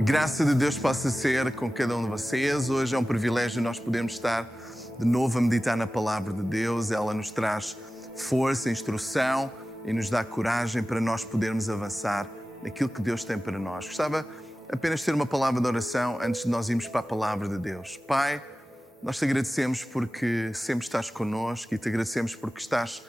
graça de Deus possa ser com cada um de vocês. Hoje é um privilégio nós podermos estar de novo a meditar na palavra de Deus. Ela nos traz força, instrução e nos dá coragem para nós podermos avançar naquilo que Deus tem para nós. Gostava apenas de ter uma palavra de oração antes de nós irmos para a palavra de Deus. Pai, nós te agradecemos porque sempre estás connosco e te agradecemos porque estás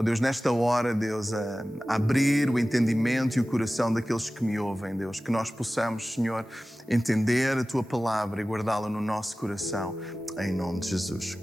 Oh Deus, nesta hora, Deus, a, abrir o entendimento e o coração daqueles que me ouvem, Deus, que nós possamos, Senhor, entender a tua palavra e guardá-la no nosso coração, em nome de Jesus.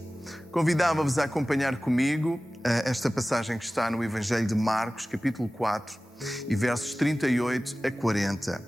Convidava-vos a acompanhar comigo uh, esta passagem que está no Evangelho de Marcos, capítulo 4, e versos 38 a 40.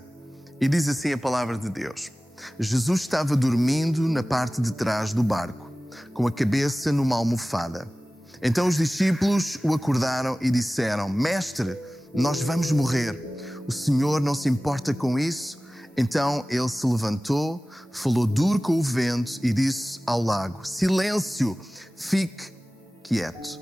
E diz assim a palavra de Deus: Jesus estava dormindo na parte de trás do barco, com a cabeça numa almofada. Então os discípulos o acordaram e disseram: Mestre, nós vamos morrer. O Senhor não se importa com isso? Então ele se levantou, falou duro com o vento e disse ao lago: Silêncio, fique quieto.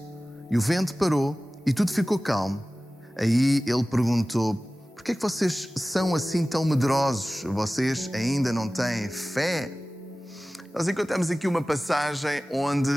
E o vento parou e tudo ficou calmo. Aí ele perguntou: Por que é que vocês são assim tão medrosos? Vocês ainda não têm fé? Nós encontramos aqui uma passagem onde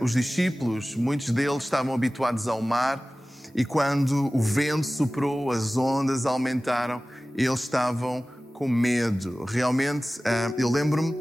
os discípulos, muitos deles estavam habituados ao mar e quando o vento soprou, as ondas aumentaram, eles estavam com medo. Realmente, eh, eu lembro-me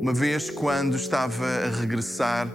uma vez quando estava a regressar,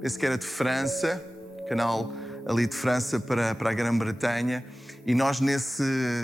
penso que era de França, canal ali de França para, para a Grã-Bretanha, e nós nesse,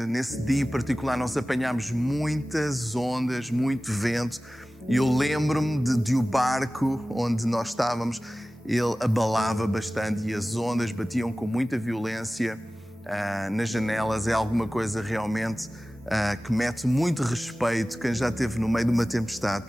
nesse dia em particular nós apanhámos muitas ondas, muito vento, e eu lembro-me de, de o barco onde nós estávamos ele abalava bastante e as ondas batiam com muita violência uh, nas janelas. É alguma coisa realmente uh, que mete muito respeito quem já esteve no meio de uma tempestade.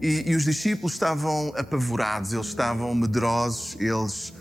E, e os discípulos estavam apavorados, eles estavam medrosos, eles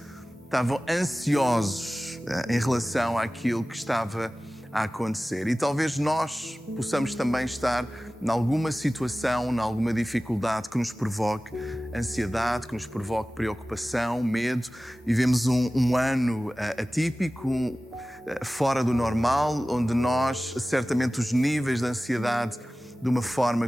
estavam ansiosos uh, em relação àquilo que estava a acontecer. E talvez nós possamos também estar em alguma situação, em alguma dificuldade que nos provoque ansiedade, que nos provoque preocupação, medo. Vivemos um, um ano uh, atípico, um, uh, fora do normal, onde nós, certamente, os níveis de ansiedade de uma forma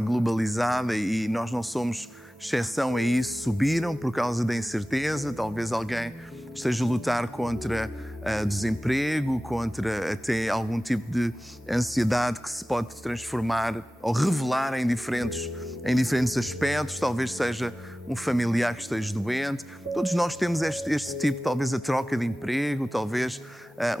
globalizada e nós não somos exceção a isso, subiram por causa da incerteza. Talvez alguém esteja a lutar contra uh, desemprego, contra até algum tipo de ansiedade que se pode transformar ou revelar em diferentes, em diferentes aspectos, talvez seja um familiar que esteja doente. Todos nós temos este, este tipo, talvez a troca de emprego, talvez uh,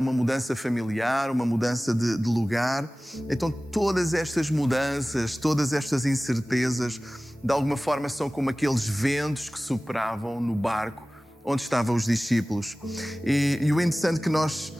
uma mudança familiar, uma mudança de, de lugar. Então, todas estas mudanças, todas estas incertezas, de alguma forma são como aqueles ventos que sopravam no barco onde estavam os discípulos. E, e o interessante que nós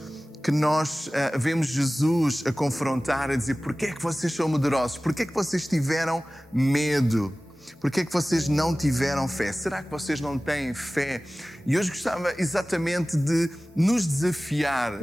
que nós uh, vemos Jesus a confrontar, a dizer: porquê é que vocês são medrosos? Porquê é que vocês tiveram medo? Porquê é que vocês não tiveram fé? Será que vocês não têm fé? E hoje gostava exatamente de nos desafiar uh,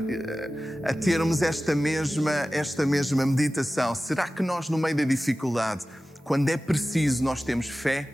a termos esta mesma, esta mesma meditação. Será que nós, no meio da dificuldade, quando é preciso, nós temos fé?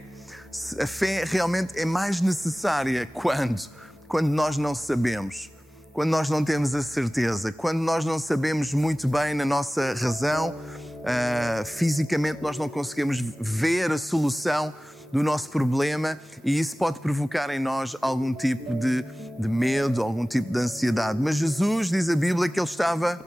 A fé realmente é mais necessária quando? Quando nós não sabemos, quando nós não temos a certeza, quando nós não sabemos muito bem na nossa razão, uh, fisicamente nós não conseguimos ver a solução do nosso problema e isso pode provocar em nós algum tipo de, de medo, algum tipo de ansiedade. Mas Jesus diz a Bíblia que ele estava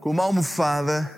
com uma almofada,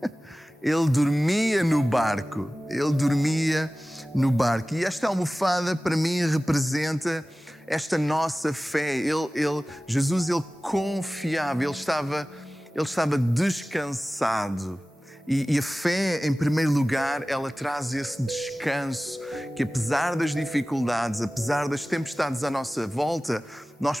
ele dormia no barco, ele dormia no barco. E esta almofada, para mim, representa esta nossa fé. Ele, ele, Jesus, ele confiava, ele estava, ele estava descansado. E, e, a fé, em primeiro lugar, ela traz esse descanso que, apesar das dificuldades, apesar das tempestades à nossa volta, nós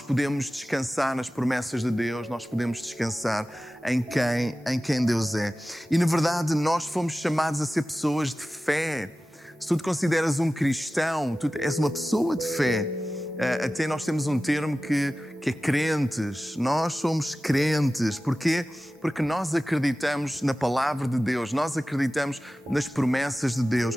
podemos descansar nas promessas de Deus, nós podemos descansar em quem, em quem Deus é. E, na verdade, nós fomos chamados a ser pessoas de fé. Se tu te consideras um cristão, tu és uma pessoa de fé. Eh, até nós temos um termo que, que é crentes. Nós somos crentes. Porquê? Porque nós acreditamos na palavra de Deus, nós acreditamos nas promessas de Deus,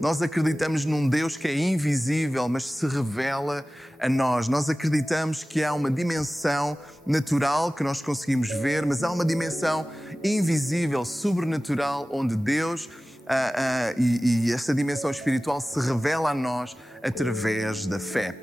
nós acreditamos num Deus que é invisível, mas se revela a nós. Nós acreditamos que há uma dimensão natural que nós conseguimos ver, mas há uma dimensão invisível, sobrenatural, onde Deus uh, e, e essa dimensão espiritual se revela a nós através da fé.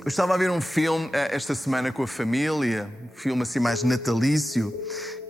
Eu estava a ver um filme uh, esta semana com a família, um filme assim mais natalício,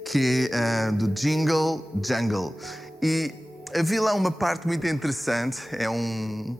que é uh, do Jingle Jungle. E havia lá uma parte muito interessante, é um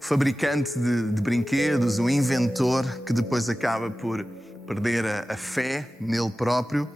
fabricante de, de brinquedos, um inventor que depois acaba por perder a, a fé nele próprio.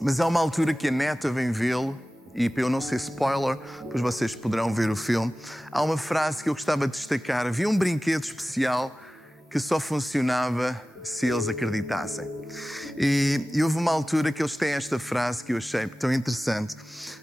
Mas há uma altura que a neta vem vê-lo e para eu não ser spoiler, depois vocês poderão ver o filme. Há uma frase que eu gostava de destacar. Havia um brinquedo especial que só funcionava se eles acreditassem. E, e houve uma altura que eles têm esta frase que eu achei tão interessante: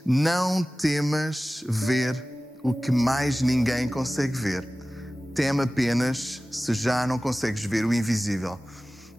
Não temas ver o que mais ninguém consegue ver. Teme apenas se já não consegues ver o invisível.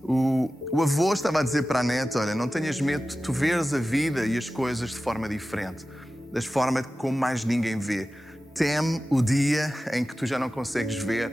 O, o avô estava a dizer para a neta: Olha, não tenhas medo de tu veres a vida e as coisas de forma diferente, das formas como mais ninguém vê. Teme o dia em que tu já não consegues ver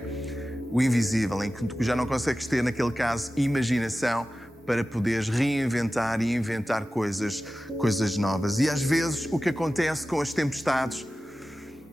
o invisível, em que tu já não consegues ter, naquele caso, imaginação para poderes reinventar e inventar coisas, coisas novas. E às vezes o que acontece com as tempestades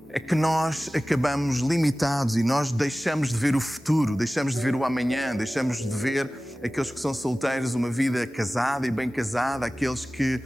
é que nós acabamos limitados e nós deixamos de ver o futuro, deixamos de ver o amanhã, deixamos de ver aqueles que são solteiros, uma vida casada e bem casada, aqueles que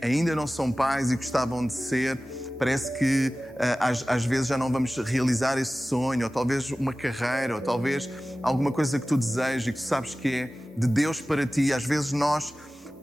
ainda não são pais e gostavam de ser. Parece que eh, às, às, vezes já não vamos realizar esse sonho, ou talvez uma carreira, ou talvez alguma coisa que tu desejas e que tu sabes que é de Deus para ti. Às vezes nós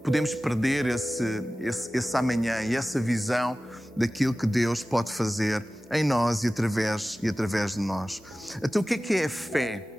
podemos perder esse, esse, esse amanhã e essa visão daquilo que Deus pode fazer em nós e através, e através de nós. Então, o que é que é a fé?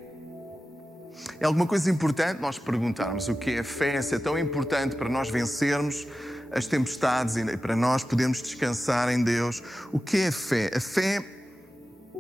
É alguma coisa importante nós perguntarmos o que é a fé, se é tão importante para nós vencermos as tempestades e para nós podermos descansar em Deus. O que é a fé? A fé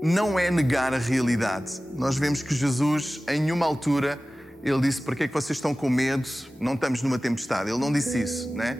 não é negar a realidade. Nós vemos que Jesus, em nenhuma altura, ele disse: Por que é que vocês estão com medo? Não estamos numa tempestade. Ele não disse isso, né?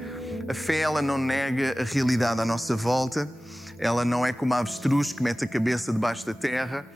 A fé, ela não nega a realidade à nossa volta. Ela não é como a avestruz que mete a cabeça debaixo da terra.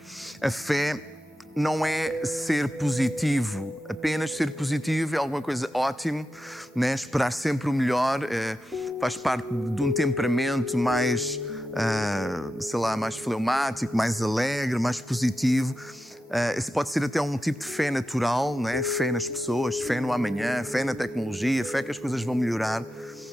A fé não é ser positivo, apenas ser positivo é alguma coisa ótimo, né? esperar sempre o melhor, é, faz parte de um temperamento mais, uh, sei lá, mais fleumático, mais alegre, mais positivo. Uh, esse pode ser até um tipo de fé natural, né? fé nas pessoas, fé no amanhã, fé na tecnologia, fé que as coisas vão melhorar.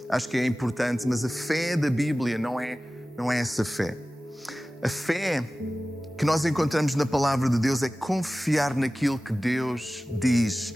Acho que é importante, mas a fé da Bíblia não é, não é essa fé. A fé que nós encontramos na palavra de Deus é confiar naquilo que Deus diz.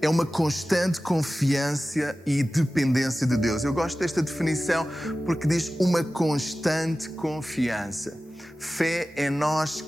É uma constante confiança e dependência de Deus. Eu gosto desta definição porque diz uma constante confiança. Fé é nós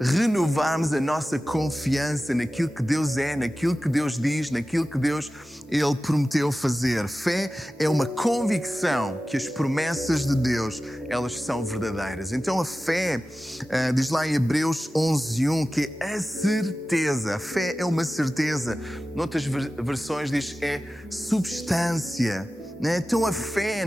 renovarmos a nossa confiança naquilo que Deus é, naquilo que Deus diz, naquilo que Deus ele prometeu fazer. Fé é uma convicção que as promessas de Deus, elas são verdadeiras. Então a fé, uh, diz lá em Hebreus 11.1, que é a certeza. A fé é uma certeza. Noutras versões diz é substância. Né? Então a fé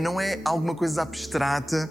não é alguma coisa abstrata,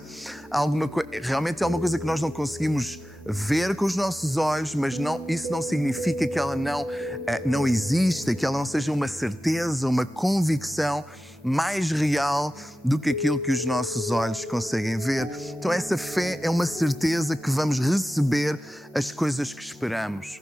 alguma co... realmente é alguma coisa que nós não conseguimos ver com os nossos olhos, mas não, isso não significa que ela não, eh, não exista, que ela não seja uma certeza, uma convicção mais real do que aquilo que os nossos olhos conseguem ver. Então, essa fé é uma certeza que vamos receber as coisas que esperamos.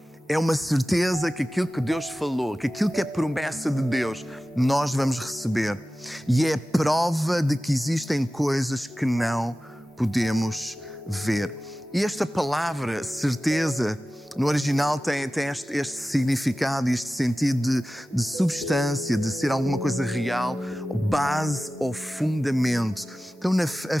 É uma certeza que aquilo que Deus falou, que aquilo que é promessa de Deus, nós vamos receber. E é prova de que existem coisas que não podemos ver. E esta palavra, certeza, no original tem, tem este, este, significado, este sentido de, de, substância, de ser alguma coisa real, base ou fundamento. Então, na, a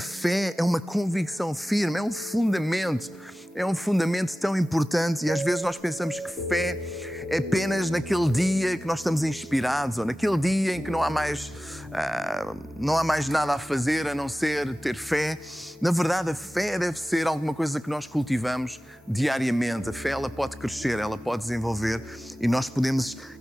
fé é uma convicção firme, é um fundamento, é um fundamento tão importante e às vezes nós pensamos que fé é apenas naquele dia que nós estamos inspirados ou naquele dia em que não há mais, uh, não há mais nada a fazer a não ser ter fé. Na verdade, a fé deve ser alguma coisa que nós cultivamos diariamente. A fé ela pode crescer, ela pode desenvolver e nós podemos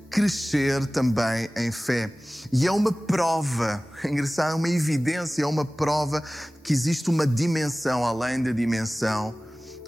crescer também em fé. E é uma prova, engraçado, é uma evidência, é uma prova que existe uma dimensão além da dimensão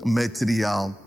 material.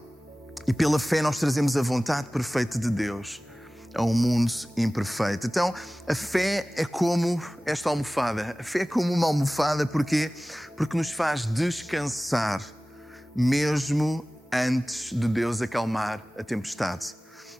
E pela fé nós trazemos a vontade perfeita de Deus a um mundo imperfeito. Então, a fé é como esta almofada. A fé é como uma almofada, porquê? Porque nos faz descansar, mesmo antes de Deus acalmar a tempestade.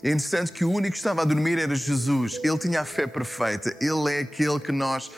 É interessante que o único que estava a dormir era Jesus. Ele tinha a fé perfeita. Ele é aquele que nós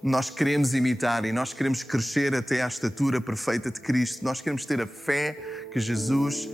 nós queremos imitar e nós queremos crescer até à estatura perfeita de Cristo. Nós queremos ter a fé que Jesus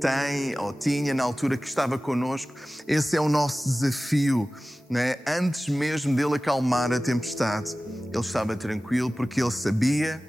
tem ou tinha na altura que estava conosco. Esse é o nosso desafio. Né? Antes mesmo dele acalmar a tempestade, ele estava tranquilo porque ele sabia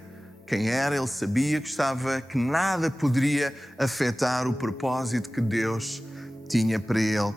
quem era, ele sabia que estava que nada poderia afetar o propósito que Deus tinha para ele.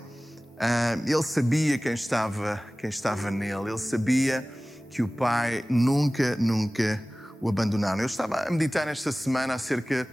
Uh, ele sabia quem estava, quem estava nele, ele sabia que o Pai nunca, nunca o abandonaram. Eu estava a meditar esta semana acerca,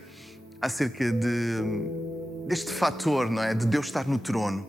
acerca de, deste fator, não é? De Deus estar no trono.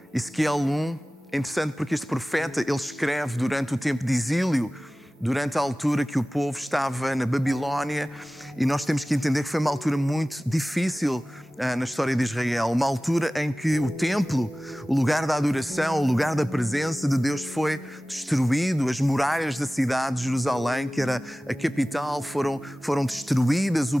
Ezequiel 1 é interessante porque este profeta, ele escreve durante o tempo de exílio, durante a altura que o povo estava na Babilónia, e nós temos que entender que foi uma altura muito difícil ah, na história de Israel, uma altura em que o templo, o lugar da adoração, o lugar da presença de Deus foi destruído, as muralhas da cidade de Jerusalém, que era a capital, foram, foram destruídas, o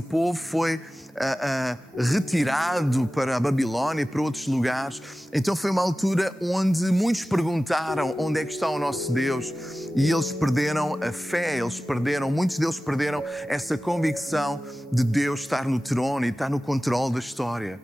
povo foi uh, retirado para a Babilónia e para outros lugares. Então foi uma altura onde muitos perguntaram onde é que está o nosso Deus e eles perderam a fé, eles perderam, muitos deles perderam essa convicção de Deus estar no trono e estar no controle da história.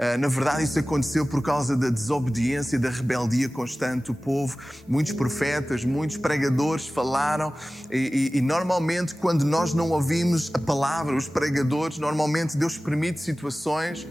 Uh, na verdade, isso aconteceu por causa da desobediência, da rebeldia constante. O povo, muitos profetas, muitos pregadores falaram, e, e, e, normalmente, quando nós não ouvimos a palavra, os pregadores, normalmente Deus permite situações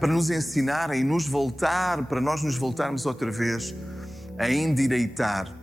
para nos ensinarem e nos voltar, para nós nos voltarmos outra vez a endireitar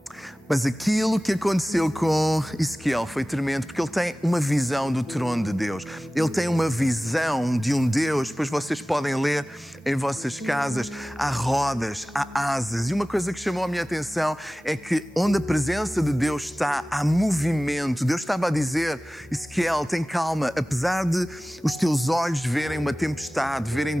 mas aquilo que aconteceu com Ezequiel foi tremendo, porque ele tem uma visão do trono de Deus. Ele tem uma visão de um Deus, depois vocês podem ler em vossas casas, há rodas, há asas. E uma coisa que chamou a minha atenção é que onde a presença de Deus está, há movimento. Deus estava a dizer, Ezequiel, tem calma, apesar de os teus olhos verem uma tempestade, verem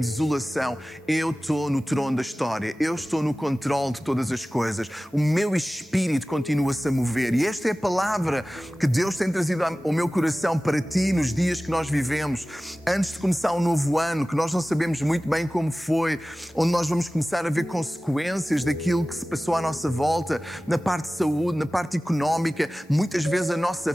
desolação, eu estou no trono da história, eu estou no controle de todas as coisas. O meu espírito continua-se a mover. E esta é a palavra que Deus tem trazido ao meu coração para ti nos dias que nós vivemos. Antes de começar um novo ano, que nós não sabemos muito bem como foi, onde nós vamos começar a ver consequências daquilo que se passou à nossa volta, na parte de saúde, na parte económica. Muitas vezes a nossa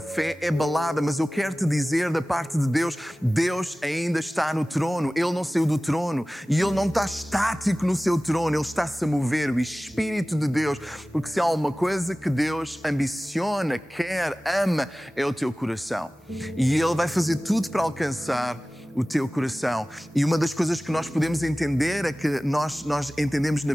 fé é balada, mas eu quero te dizer da parte de Deus, Deus ainda está no trono. Ele não saiu do trono e ele não está estático no seu trono, ele está-se a mover. O Espírito de Deus, porque se há uma coisa que Deus ambiciona, quer, ama, é o teu coração. E Ele vai fazer tudo para alcançar o teu coração. E uma das coisas que nós podemos entender é que nós, nós entendemos na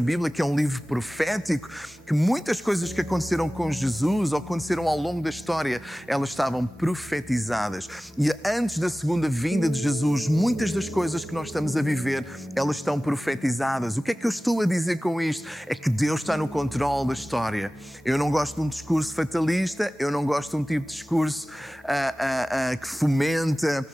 Bíblia que é um livro profético, que muitas coisas que aconteceram com Jesus ou aconteceram ao longo da história, elas estavam profetizadas. E antes da segunda vinda de Jesus, muitas das coisas que nós estamos a viver, elas estão profetizadas. O que é que eu estou a dizer com isto? É que Deus está no controle da história. Eu não gosto de um discurso fatalista, eu não gosto de um tipo de discurso ah, ah, ah, que fomenta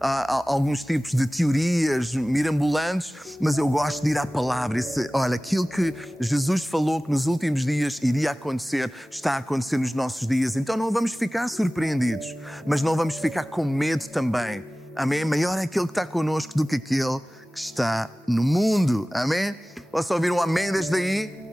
alguns tipos de teorias mirambulantes, mas eu gosto de ir à palavra. Esse, olha, aquilo que Jesus falou que nos últimos dias iria acontecer, está a acontecer nos nossos dias. Então não vamos ficar surpreendidos, mas não vamos ficar com medo também. Amém? Maior é aquele que está connosco do que aquele que está no mundo. Amém? Posso ouvir um amém desde aí?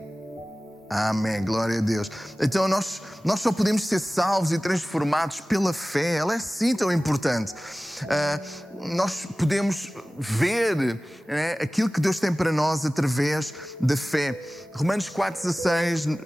Amém, glória a Deus. Então nós, nós só podemos ser salvos e transformados pela fé. Ela é sim tão importante. Uh, nós podemos ver né, aquilo que Deus tem para nós através da fé. Romanos 4,16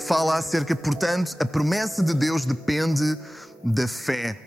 fala acerca, portanto, a promessa de Deus depende da fé.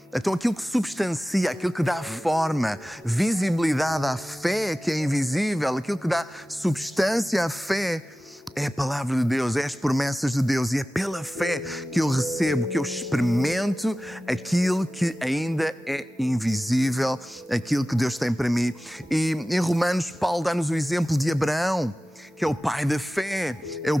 Então, aquilo que substancia, aquilo que dá forma, visibilidade à fé, que é invisível, aquilo que dá substância à fé, é a palavra de Deus, é as promessas de Deus e é pela fé que eu recebo, que eu experimento aquilo que ainda é invisível, aquilo que Deus tem para mim. E em Romanos, Paulo dá-nos o exemplo de Abraão, que é o pai da fé, é o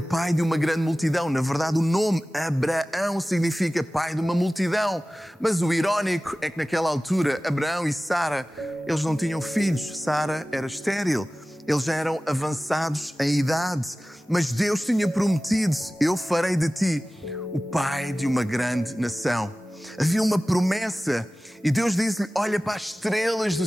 pai de uma grande multidão. Na verdade, o nome Abraão significa pai de uma multidão. Mas o irónico é que naquela altura, Abraão e Sara, eles não tinham filhos. Sara era estéril, eles já eram avançados em idade. Mas Deus tinha prometido: Eu farei de ti o pai de uma grande nação. Havia uma promessa e Deus disse-lhe: Olha para as estrelas do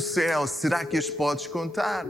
céu, será que as podes contar?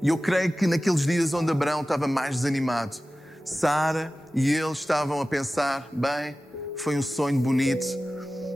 E eu creio que naqueles dias onde Abraão estava mais desanimado, Sara e ele estavam a pensar: bem, foi um sonho bonito,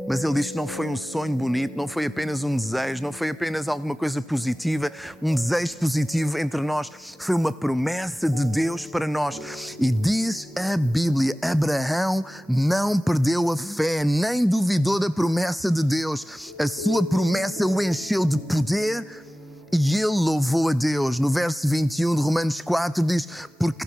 mas ele diz que não foi um sonho bonito, não foi apenas um desejo, não foi apenas alguma coisa positiva, um desejo positivo entre nós, foi uma promessa de Deus para nós. E diz a Bíblia: Abraão não perdeu a fé, nem duvidou da promessa de Deus. A sua promessa o encheu de poder e ele louvou a Deus. No verso 21 de Romanos 4 diz: Porque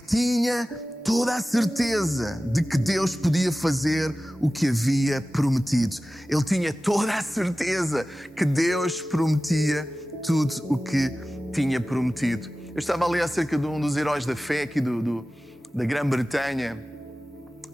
tinha toda a certeza de que Deus podia fazer o que havia prometido. Ele tinha toda a certeza que Deus prometia tudo o que tinha prometido. Eu estava a ler acerca de um dos heróis da fé aqui do, do da Grã-Bretanha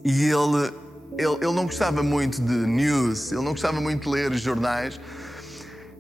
e ele, ele, ele não gostava muito de news, ele não gostava muito de ler jornais.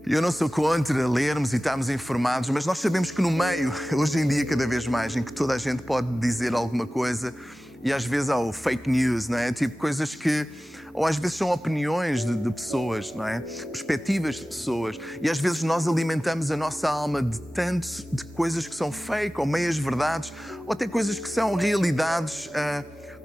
Eu não sou contra lermos e estarmos informados, mas nós sabemos que no meio, hoje em dia, cada vez mais, em que toda a gente pode dizer alguma coisa e às vezes há o fake news, não é? Tipo coisas que. Ou às vezes são opiniões de, de pessoas, não é? Perspectivas de pessoas. E às vezes nós alimentamos a nossa alma de tanto de coisas que são fake ou meias verdades, ou até coisas que são realidades uh,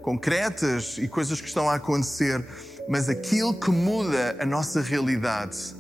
concretas e coisas que estão a acontecer. Mas aquilo que muda a nossa realidade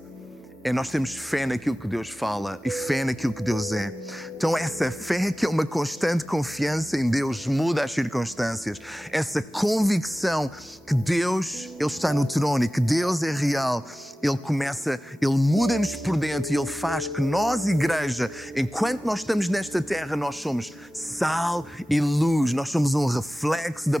é nós temos fé naquilo que Deus fala e fé naquilo que Deus é. Então, essa fé que é uma constante confiança em Deus muda as circunstâncias. Essa convicção que Deus, Ele está no trono e que Deus é real ele começa, ele muda-nos por dentro e ele faz que nós, igreja, enquanto nós estamos nesta terra, nós somos sal e luz, nós somos um reflexo da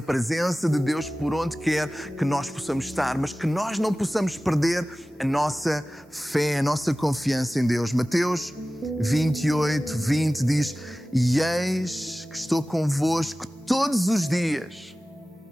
presença de Deus por onde quer que nós possamos estar, mas que nós não possamos perder a nossa fé, a nossa confiança em Deus. Mateus 28, 20 diz: E eis que estou convosco todos os dias,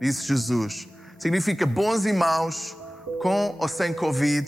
disse Jesus. Significa bons e maus com ou sem Covid,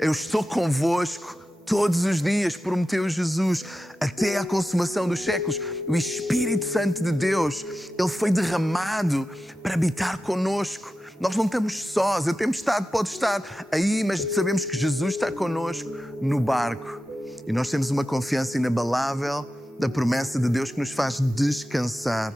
eu estou convosco todos os dias, prometeu Jesus, até à consumação dos séculos. O Espírito Santo de Deus, ele foi derramado para habitar conosco. Nós não estamos sós, a tempestade pode estar aí, mas sabemos que Jesus está conosco no barco. E nós temos uma confiança inabalável da promessa de Deus que nos faz descansar.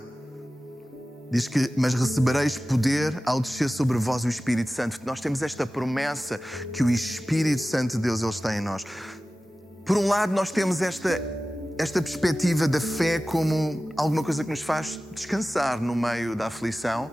Diz que, mas recebereis poder ao descer sobre vós o Espírito Santo. Nós temos esta promessa que o Espírito Santo de Deus ele está em nós. Por um lado, nós temos esta, esta perspectiva da fé como alguma coisa que nos faz descansar no meio da aflição.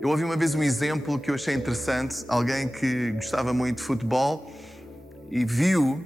Eu ouvi uma vez um exemplo que eu achei interessante. Alguém que gostava muito de futebol e viu,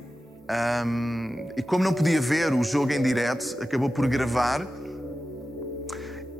um, e como não podia ver o jogo em direto, acabou por gravar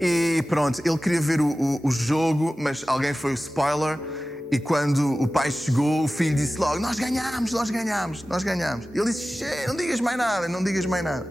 e pronto, ele queria ver o, o, o, jogo, mas alguém foi o spoiler. E quando o pai chegou, o filho disse logo: Nós ganhamos, nós ganhamos, nós ganhamos. E ele disse: Não digas mais nada, não digas mais nada.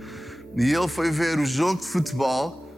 e ele foi ver o jogo de futebol.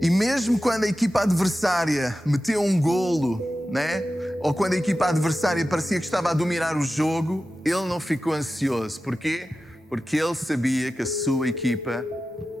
E mesmo quando a equipa adversária meteu um golo, né? ou quando a equipa adversária parecia que estava a dominar o jogo, ele não ficou ansioso. Porquê? Porque ele sabia que a sua equipa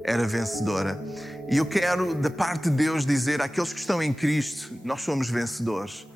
era vencedora. E eu quero, da parte de Deus, dizer àqueles que estão em Cristo: nós somos vencedores.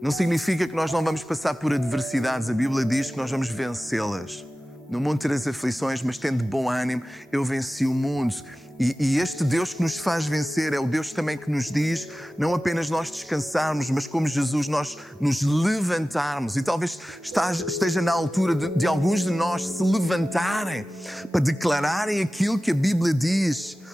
Não significa que nós não vamos passar por adversidades. A Bíblia diz que nós vamos vencê-las. No mundo terás aflições, mas tendo bom ânimo, eu venci o mundo. E, e, este Deus que nos faz vencer é o Deus também que nos diz não apenas nós descansarmos, mas como Jesus nós nos levantarmos. E talvez esteja na altura de, de alguns de nós se levantarem para declararem aquilo que a Bíblia diz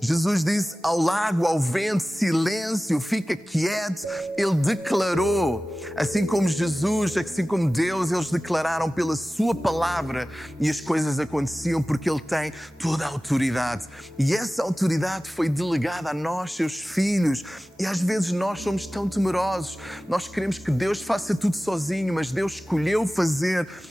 Jesus disse ao lago, ao vento, silêncio, fica quieto. Ele declarou, assim como Jesus, assim como Deus, eles declararam pela Sua palavra e as coisas aconteciam porque Ele tem toda a autoridade. E essa autoridade foi delegada a nós, seus filhos. E às vezes nós somos tão temerosos, nós queremos que Deus faça tudo sozinho, mas Deus escolheu fazer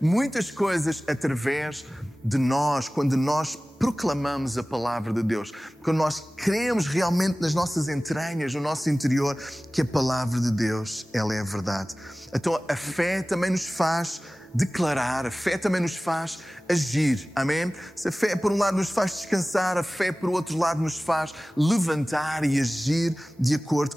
muitas coisas através de nós, quando nós proclamamos a palavra de Deus, quando nós cremos realmente nas nossas entranhas, no nosso interior, que a palavra de Deus, ela é a verdade. Então a fé também nos faz declarar, a fé também nos faz agir. Amém? Se a fé, por um lado, nos faz descansar, a fé, por outro lado, nos faz levantar e agir de acordo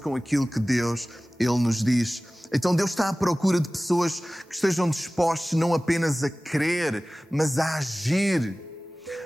com aquilo que Deus, Ele nos diz. Então Deus está à procura de pessoas que estejam dispostas não apenas a crer, mas a agir.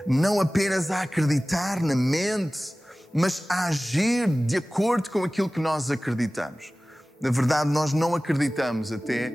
Não apenas a acreditar na mente, mas a agir de acordo com aquilo que nós acreditamos. Na verdade, nós não acreditamos até,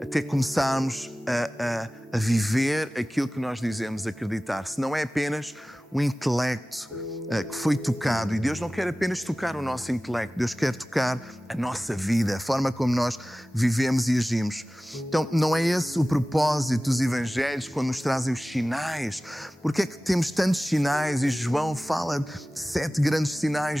até começarmos a, a, a viver aquilo que nós dizemos acreditar. Se não é apenas o intelecto uh, que foi tocado. E Deus não quer apenas tocar o nosso intelecto, Deus quer tocar a nossa vida, a forma como nós vivemos e agimos. Então, não é esse o propósito dos evangelhos quando nos trazem os sinais. Porque é que temos tantos sinais? E João fala de sete grandes sinais.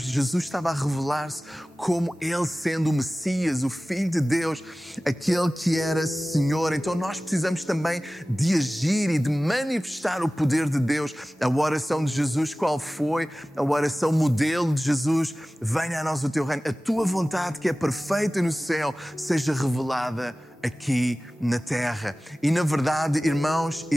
Jesus estava a revelar-se como Ele sendo o Messias, o Filho de Deus, aquele que era Senhor. Então nós precisamos também de agir e de manifestar o poder de Deus. A oração de Jesus, qual foi? A oração modelo de Jesus: Venha a nós o teu reino, a tua vontade que é perfeita no céu, seja revelada aqui na terra. E na verdade, irmãos e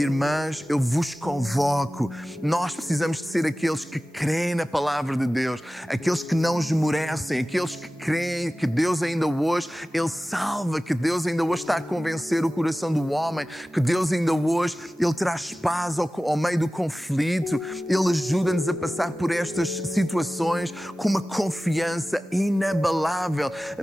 irmãs, eu vos convoco. Nós precisamos de ser aqueles que creem na palavra de Deus, aqueles que não esmorecem, aqueles que creem que Deus ainda hoje ele salva, que Deus ainda hoje está a convencer o coração do homem, que Deus ainda hoje ele traz paz ao, ao meio do conflito, ele ajuda-nos a passar por estas situações com uma confiança inabalável.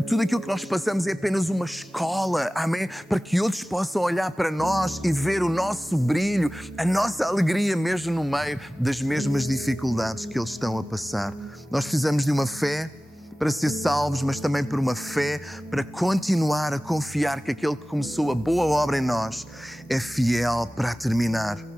Tudo aquilo que nós passamos é apenas uma escola, amém? Para que outros possam olhar para nós e ver o nosso brilho, a nossa alegria, mesmo no meio das mesmas dificuldades que eles estão a passar. Nós precisamos de uma fé para ser salvos, mas também por uma fé para continuar a confiar que aquele que começou a boa obra em nós é fiel para terminar.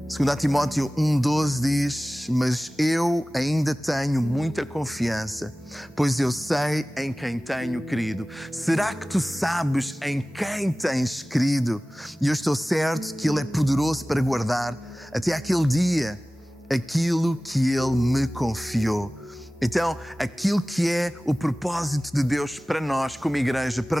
2 Timóteo 1,12 diz: Mas eu ainda tenho muita confiança, pois eu sei em quem tenho querido. Será que tu sabes em quem tens querido? E eu estou certo que Ele é poderoso para guardar até aquele dia aquilo que Ele me confiou. Então, aquilo que é o propósito de Deus para nós, como igreja, para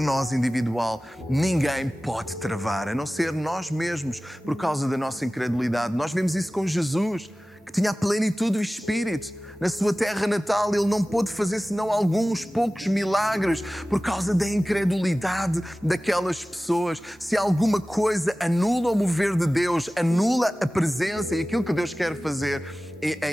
nós individual, ninguém pode travar, a não ser nós mesmos, por causa da nossa incredulidade. Nós vemos isso com Jesus, que tinha a plenitude do Espírito. Na sua terra natal, ele não pôde fazer senão alguns poucos milagres por causa da incredulidade daquelas pessoas. Se alguma coisa anula o mover de Deus, anula a presença e aquilo que Deus quer fazer, é a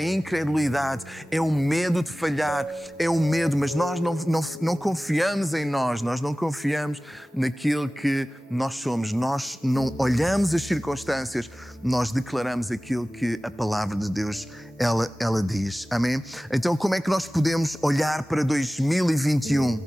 incredulidade, é o medo de falhar, é o medo, mas nós não, não, não confiamos em nós, nós não confiamos naquilo que nós somos, nós não olhamos as circunstâncias, nós declaramos aquilo que a palavra de Deus ela, ela diz. Amém? Então, como é que nós podemos olhar para 2021?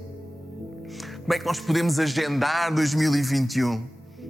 Como é que nós podemos agendar 2021?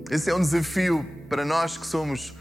Esse é um desafio para nós que somos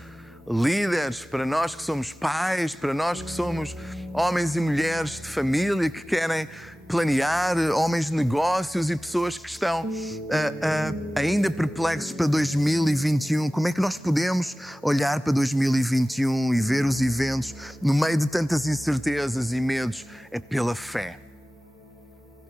líderes, para nós que somos pais, para nós que somos homens e mulheres de família que querem planear, homens de negócios e pessoas que estão uh, uh, ainda perplexos para 2021. Como é que nós podemos olhar para 2021 e ver os eventos no meio de tantas incertezas e medos? É pela fé.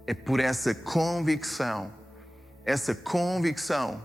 É por essa convicção, essa convicção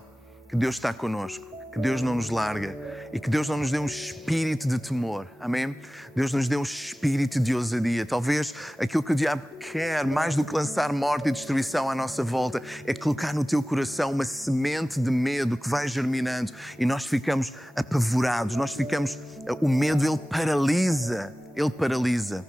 que Deus está conosco que Deus não nos larga e que Deus não nos dê um espírito de temor. Amém? Deus nos dê um espírito de ousadia. Talvez aquilo que o diabo quer, mais do que lançar morte e destruição à nossa volta, é colocar no teu coração uma semente de medo que vai germinando e nós ficamos apavorados, nós ficamos. O medo, ele paralisa. Ele paralisa.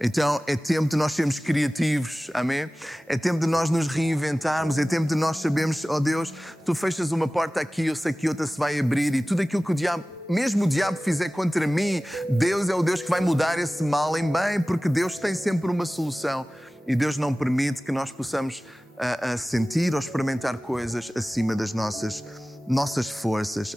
Então é tempo de nós sermos criativos, amém? É tempo de nós nos reinventarmos, é tempo de nós sabermos, ó oh Deus, tu fechas uma porta aqui, eu sei que outra se vai abrir e tudo aquilo que o diabo, mesmo o diabo fizer contra mim, Deus é o Deus que vai mudar esse mal em bem, porque Deus tem sempre uma solução e Deus não permite que nós possamos a, a sentir ou experimentar coisas acima das nossas nossas forças,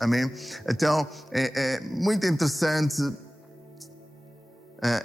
amém? Então é, é muito interessante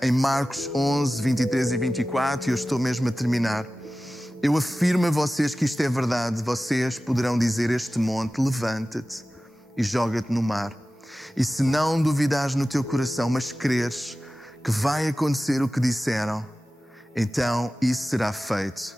em Marcos 11, 23 e 24, e eu estou mesmo a terminar. Eu afirmo a vocês que isto é verdade. Vocês poderão dizer este monte: levanta-te e joga-te no mar. E se não duvidares no teu coração, mas creres que vai acontecer o que disseram, então isso será feito.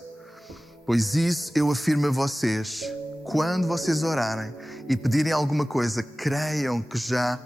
Pois isso eu afirmo a vocês: quando vocês orarem, e pedirem alguma coisa, creiam que já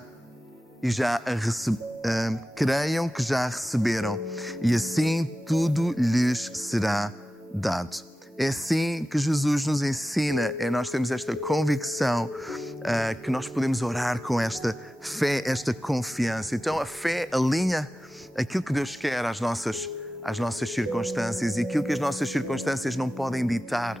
e já a rece... uh, creiam que já receberam, e assim tudo lhes será dado. É assim que Jesus nos ensina, é nós temos esta convicção uh, que nós podemos orar com esta fé, esta confiança. Então a fé alinha aquilo que Deus quer às nossas, às nossas circunstâncias e aquilo que as nossas circunstâncias não podem ditar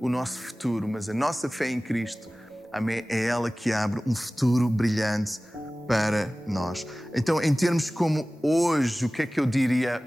o nosso futuro, mas a nossa fé em Cristo, amém, é ela que abre um futuro brilhante para nós. Então, em termos como hoje, o que é que eu diria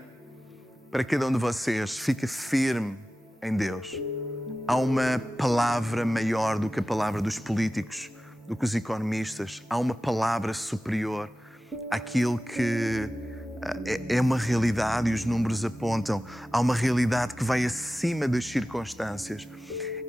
para cada um de vocês? Fica firme em Deus. Há uma palavra maior do que a palavra dos políticos, do que os economistas. Há uma palavra superior àquilo que eh, é, é uma realidade e os números apontam. Há uma realidade que vai acima das circunstâncias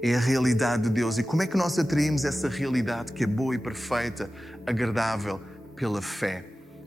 é a realidade de Deus. E como é que nós atraímos essa realidade que é boa e perfeita, agradável? Pela fé.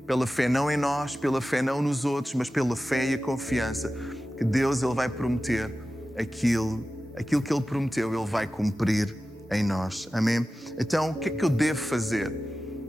Pela fé não em nós, pela fé não nos outros, mas pela fé e a confiança que Deus ele vai prometer aquilo, aquilo que Ele prometeu, Ele vai cumprir em nós. Amém? Então, o que é que eu devo fazer?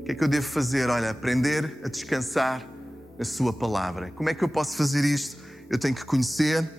O que é que eu devo fazer? Olha, aprender a descansar na Sua palavra. Como é que eu posso fazer isto? Eu tenho que conhecer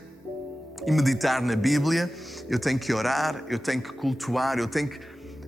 e meditar na Bíblia eu tenho que orar, eu tenho que cultuar, eu tenho que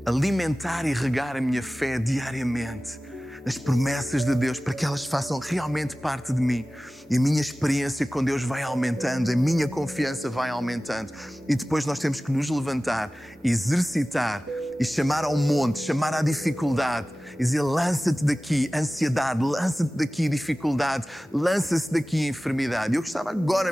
alimentar e regar a minha fé diariamente nas promessas de Deus para que elas façam realmente parte de mim. E a minha experiência com Deus vai aumentando, a minha confiança vai aumentando. E depois nós temos que nos levantar, exercitar e chamar ao monte, chamar à dificuldade e dizer: lança-te daqui, ansiedade, lança-te daqui, dificuldade, lança-se daqui, enfermidade. Eu gostava agora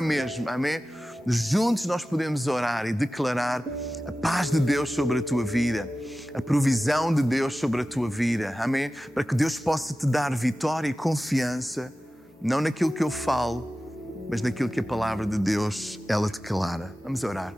mesmo, amém? Juntos nós podemos orar e declarar a paz de Deus sobre a tua vida, a provisão de Deus sobre a tua vida. Amém? Para que Deus possa te dar vitória e confiança, não naquilo que eu falo, mas naquilo que a palavra de Deus ela declara. Vamos orar.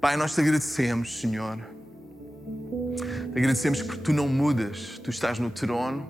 Pai, nós te agradecemos, Senhor. Te agradecemos porque tu não mudas, tu estás no trono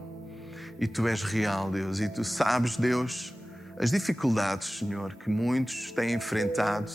e tu és real, Deus, e tu sabes, Deus, as dificuldades, Senhor, que muitos têm enfrentado,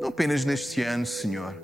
não apenas neste ano, Senhor,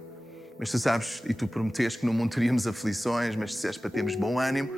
mas tu sabes e tu prometeste que não montaríamos aflições, mas disseste para termos bom ânimo.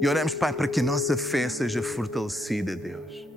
E oramos, Pai, para que a nossa fé seja fortalecida, Deus.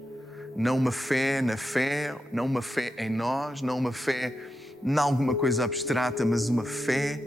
Não uma fé na fé, não uma fé em nós, não uma fé em alguma coisa abstrata, mas uma fé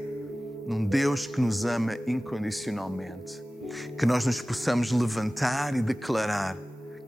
num Deus que nos ama incondicionalmente. Que nós nos possamos levantar e declarar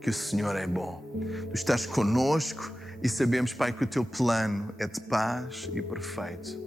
que o Senhor é bom. Tu estás conosco e sabemos, Pai, que o teu plano é de paz e perfeito.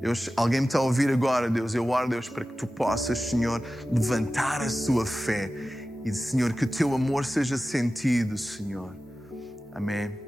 Deus, alguém me está a ouvir agora, Deus. Eu oro, Deus, para que tu possas, Senhor, levantar a sua fé e, Senhor, que o teu amor seja sentido, Senhor. Amém.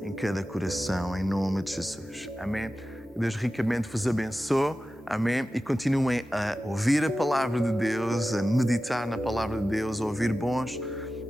Em cada coração, em nome de Jesus. Amém. Que Deus ricamente vos abençoe. Amém. E continuem a ouvir a palavra de Deus, a meditar na palavra de Deus, a ouvir bons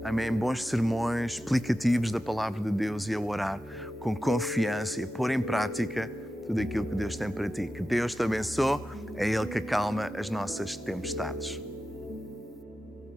amém, bons sermões explicativos da palavra de Deus e a orar com confiança e a pôr em prática tudo aquilo que Deus tem para ti. Que Deus te abençoe, é Ele que acalma as nossas tempestades.